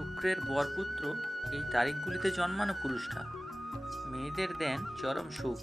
শুক্রের বরপুত্র এই তারিখগুলিতে জন্মানো পুরুষরা মেয়েদের দেন চরম সুখ।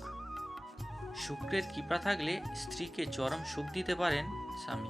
শুক্রের কৃপা থাকলে স্ত্রীকে চরম সুখ দিতে পারেন স্বামী।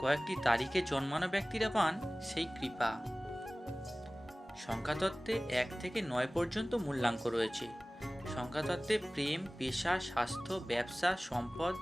কয়েকটি তারিখে জন্মানো ব্যক্তিরা পান সেই কৃপা। সংখ্যাতত্ত্বে এক থেকে নয় পর্যন্ত মূল্যাঙ্ক রয়েছে। সংখ্যাতত্ত্বে প্রেম, পেশা, স্বাস্থ্য, ব্যবসা, সম্পদ,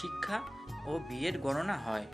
শিক্ষা ও বিয়ের গণনা হয়।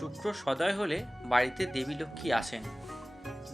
শুক্র সদয় হলে বাড়িতে দেবী লক্ষ্মী আসেন।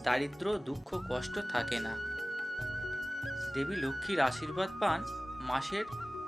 দারিদ্র, দুঃখ, কষ্ট থাকে না। দেবী লক্ষ্মীর আশীর্বাদ পান মাসের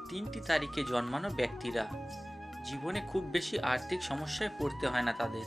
তিনটি তারিখে জন্মানো ব্যক্তিরা। জীবনে খুব বেশি আর্থিক সমস্যায় পড়তে হয় না তাদের।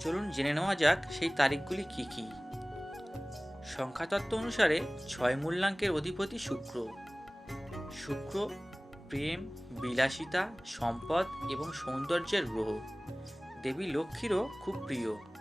চলুন জেনে নেওয়া যাক সেই তারিখগুলি কি কি। সংখ্যাতত্ত্ব অনুসারে ছয় মূল্যাঙ্কের অধিপতি শুক্র। শুক্র প্রেম, বিলাসিতা, সম্পদ এবং সৌন্দর্যের গ্রহ। দেবী লক্ষ্মীরও খুব প্রিয়।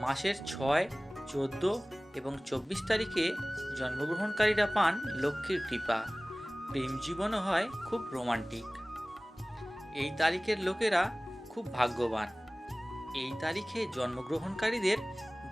মাসের ছয়, চোদ্দ এবং চব্বিশ তারিখে জন্মগ্রহণকারীরা পান লক্ষ্মীর কৃপা। প্রেম জীবনও হয় খুব রোমান্টিক। এই তারিখের লোকেরা খুব ভাগ্যবান। এই তারিখে জন্মগ্রহণকারীদের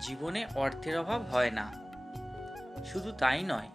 জীবনে অর্থের অভাব হয় না। শুধু তাই নয়,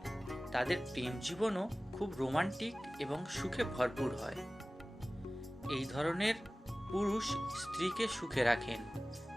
তাদের প্রেম জীবনও খুব রোমান্টিক এবং সুখে ভরপুর হয়। এই ধরনের পুরুষ স্ত্রীকে সুখে রাখেন।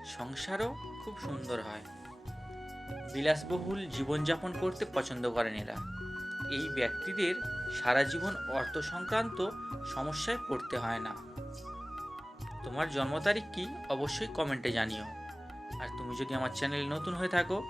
সংসারও খুব সুন্দর হয়। বিলাসবহুল জীবনযাপন করতে পছন্দ করেন এরা। এই ব্যক্তিদের সারা জীবন অর্থ সংক্রান্ত সমস্যায় পড়তে হয় না। তোমার জন্ম তারিখ কি অবশ্যই কমেন্টে জানিও। আর তুমি যদি আমার চ্যানেল নতুন হয়ে থাকো,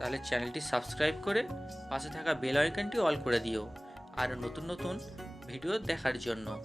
তাহলে চ্যানেলটি সাবস্ক্রাইব করে পাশে থাকা বেল আইকনটি অল করে দিও। আর নতুন নতুন ভিডিও দেখার জন্য।